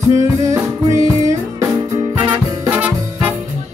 turning green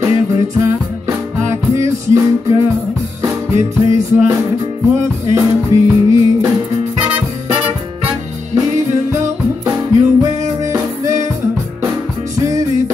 Every time I kiss you, girl It tastes like pork and beef Even though you're wearing them city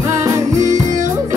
high heels?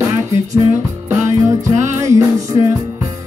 I can tell by your giant step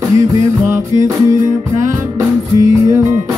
You've been walking through the cotton field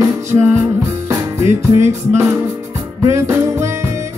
it takes my breath away.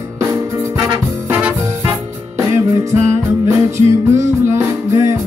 Every time that you move like that,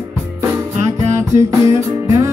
I got to get down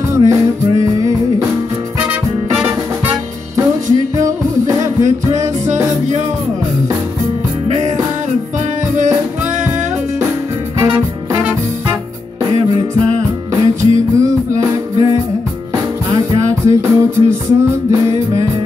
I got to go to Sunday Mass.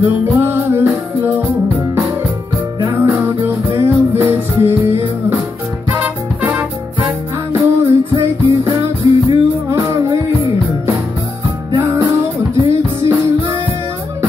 The water flow down on your velvet skin. I'm gonna take you down to New Orleans, down on Dixieland,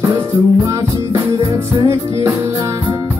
just to watch you do that second line.